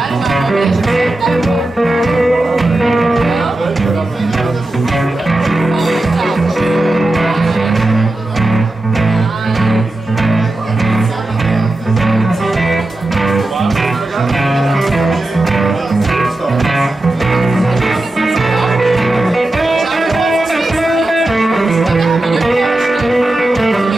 Alma,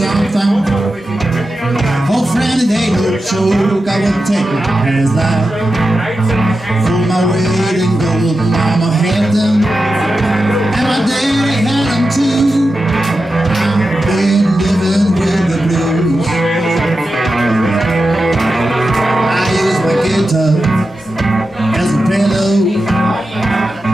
something. Old friend, they look choke I will take it. As life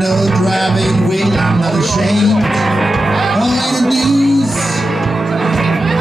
no driving wheel, I'm not ashamed. Only the news.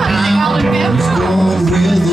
I'm going with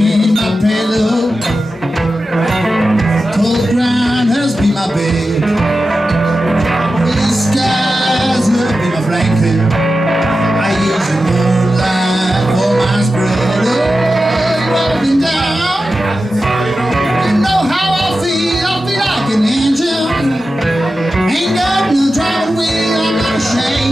Yeah.